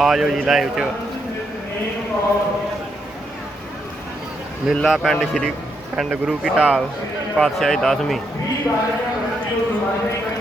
ਆ ਜਾਓ ਜੀ ਲਾਈਵ ਚ। ਮੇਲਾ ਪਿੰਡ ਸ਼੍ਰੀ, ਪਿੰਡ ਗੁਰੂ ਕੀ ਢਾਬ ਪਾਤਸ਼ਾਹੀ 10ਵੀਂ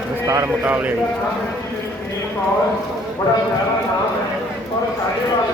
ਦਸਤਾਰ ਮੁਕਾਬਲੇ ਆ ਜੀ। ਸੈਟ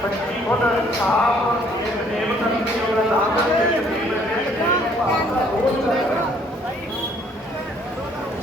ਸਤਿ ਸ੍ਰੀ ਅਕਾਲ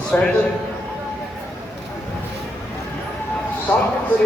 ਸੈਟ ਸਟਾਲ ਤੋਂ ਵਾਹਿਗੁਰੂ ਜੀ ਸਭਾ ਦੇ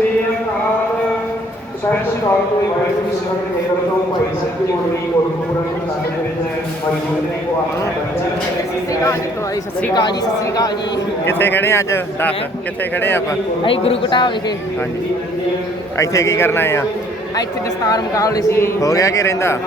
ਨੇੜੇ ਤੋਂ ਭਾਈ ਸਾਹਿਬ ਜੀ ਹੋਣੀ ਕੋਟਪੁਰਾ ਦੇ ਸਾਡੇ ਦੇ ਵਿੱਚ ਉਹ ਆਪਣੇ ਬੱਚਿਆਂ ਨੂੰ ਸਤਿ ਸ੍ਰੀ ਅਕਾਲ ਜੀ। ਸਤਿ ਸ੍ਰੀ ਅਕਾਲ ਜੀ ਕਿੱਥੇ ਖੜੇ ਆ ਅੱਜ? ਦੱਸ ਕਿੱਥੇ ਖੜੇ ਆ ਆਪਾਂ? ਅਸੀਂ ਗੁਰੂ ਘਟਾ ਵਿਖੇ। ਹਾਂਜੀ। ਇੱਥੇ ਕੀ ਕਰਨਾ ਆ? ਇੱਥੇ ਦਸਤਾਰ ਮੁਕਾਬਲੇ ਸੀ। ਹੋ ਗਿਆ ਕਿ ਰਹਿੰਦਾ?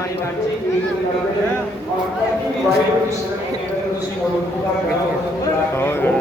ਹੋ ਗਿਆ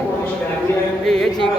ਇਹ ਠੀਕ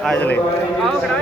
ਆ ਚਲੇ ਆਓ ਕੜਾ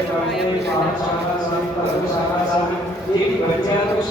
ਇਹ ਬੱਚਿਆਂ ਨੂੰ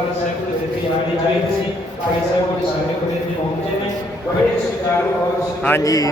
ਗੁਰਦੁਆਰਾ ਸਾਹਿਬ ਦੇ ਦਿੱਤੀ ਜਾਣੀ ਚਾਹੀਦੀ ਸੀ। ਭਾਈ ਸਾਹਿਬ ਜੀ ਸਾਡੇ ਕੋਲ ਇੱਥੇ ਪਹੁੰਚੇ ਨੇ। ਬੜੇ ਸੁਚਾਰੂ ਔਰ ਹਾਂਜੀ।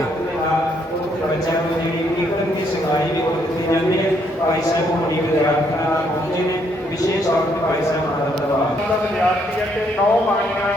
ਬੱਚਿਆਂ ਨੂੰ ਜਿਹੜੀ ਇਕਦਮ ਦੀ ਸਿਖਾਈ ਵੀ ਦਿੱਤੀ ਜਾਂਦੀ ਹੈ। ਭਾਈ ਸਾਹਿਬ ਹੋਣੀ ਵਿਦਿਆਰਥੀਆਂ ਨਾਲ ਪਹੁੰਚੇ ਨੇ। ਵਿਸ਼ੇਸ਼ ਤੌਰ ਤੇ ਭਾਈ ਸਾਹਿਬ ਦਾ ਧੰਨਵਾਦ। ਦਾ ਵਿਦਿਆਰਥੀ ਹੈ ਤੇ ਨੌ ਬਾਣੀਆਂ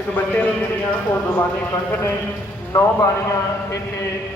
ਇਸ ਬੱਚੇ ਨੂੰ ਜਿਹੜੀਆਂ ਉਹ ਜ਼ੁਬਾਨੀ ਕੰਠ ਨੇ। ਨੌ ਬਾਣੀਆਂ ਇੱਥੇ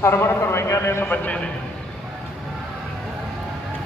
ਸਰਵਣ ਕਰਵਾਈਆਂ ਨੇ ਇਸ ਬੱਚੇ ਨੇ।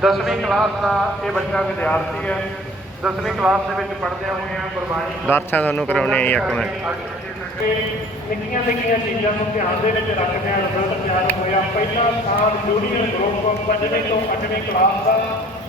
ਦਸਵੀਂ ਕਲਾਸ ਦਾ ਇਹ ਬੱਚਾ ਵਿਦਿਆਰਥੀ ਹੈ। ਦਸਵੀਂ ਕਲਾਸ ਦੇ ਵਿੱਚ ਪੜ੍ਹਦਿਆਂ ਹੋਇਆਂ ਗੁਰਬਾਣੀ ਦਰਸ਼ਨ ਤੁਹਾਨੂੰ ਕਰਾਉਣੇ ਆ ਇੱਕ ਮਿੰਟ। ਨਿੱਕੀਆਂ ਨਿੱਕੀਆਂ ਚੀਜ਼ਾਂ ਨੂੰ ਧਿਆਨ ਦੇ ਵਿੱਚ ਰੱਖਦਿਆਂ ਰਿਜ਼ਲਟ ਤਿਆਰ ਹੋਇਆ। ਪਹਿਲਾ ਸਥਾਨ ਜੂਨੀਅਰ ਗਰੁੱਪ ਪੰਜਵੀਂ ਤੋਂ ਅੱਠਵੀਂ ਕਲਾਸ ਦਾ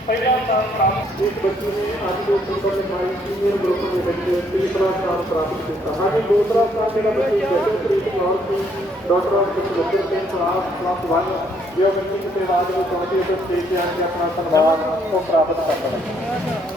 ਪਹਿਲਾ ਸਥਾਨ ਪ੍ਰਾਪਤ ਇਸ ਬੱਚੇ ਨੇ ਅੱਜ ਦੇ ਉੱਪਰ ਲਿਖਾਈ ਸੀਨੀਅਰ ਗਰੁੱਪ ਦੇ ਵਿੱਚ ਤੀਸਰਾ ਸਥਾਨ ਪ੍ਰਾਪਤ ਕੀਤਾ। ਹਾਂਜੀ ਦੂਸਰਾ ਸਥਾਨ ਜਿਹੜਾ ਬੱਚੇ ਜਸ਼ਨਪ੍ਰੀਤ ਕੌਰ ਸੀ doctor Sukhwinder Singh class class 1 ਜੋ ਬੱਚੇ ਕਿਤੇ ਰਾਜ ਵਿੱਚ ਪਹੁੰਚੇ ਤੇ ਸਟੇਜ ਤੇ ਆ ਕੇ ਆਪਣਾ ਸਨਮਾਨ ਉਹ ਪ੍ਰਾਪਤ ਕਰਦਾ ਹੈ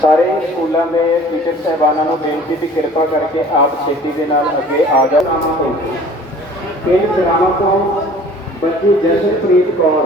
ਸਾਰੇ ਸਕੂਲਾਂ ਦੇ ਟੀਚਰ ਸਹਿਬਾਨਾਂ ਨੂੰ ਬੇਨਤੀ ਦੀ ਕਿਰਪਾ ਕਰਕੇ ਆਪ ਛੇਤੀ ਦੇ ਨਾਲ ਅੱਗੇ ਆ ਜਾਓ। ਇਹ ਸਰਾਵਾਂ ਤੋਂ ਬੱਚੀ ਜਸ਼ਨਪ੍ਰੀਤ ਕੌਰ,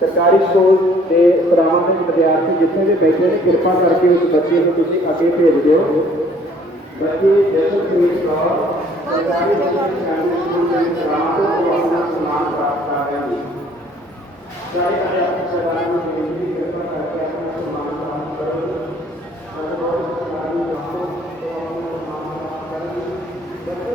ਸਰਕਾਰੀ ਸਕੂਲ ਦੇ ਸਰਾਵਾਂ ਦੇ ਵਿਦਿਆਰਥੀ ਜਿੱਥੇ ਵੀ ਬੈਠੇ ਨੇ, ਕਿਰਪਾ ਕਰਕੇ ਉਸ ਬੱਚੇ ਨੂੰ ਤੁਸੀਂ ਅੱਗੇ ਭੇਜ ਦਿਓ। ਬੱਚੀ ਜਸ਼ਨਪ੍ਰੀਤ ਕੌਰ, ਸਰਕਾਰੀ ਸਕੂਲ ਦੇ ਸਰਾਵਾਂ ਤੋਂ ਆਪਣਾ ਸਨਮਾਨ ਪ੍ਰਾਪਤ ਕਰ ਰਹੇ ਹਨ ਬੇਨਤੀ ਦੀ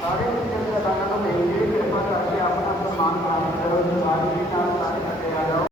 ਸਾਰੇ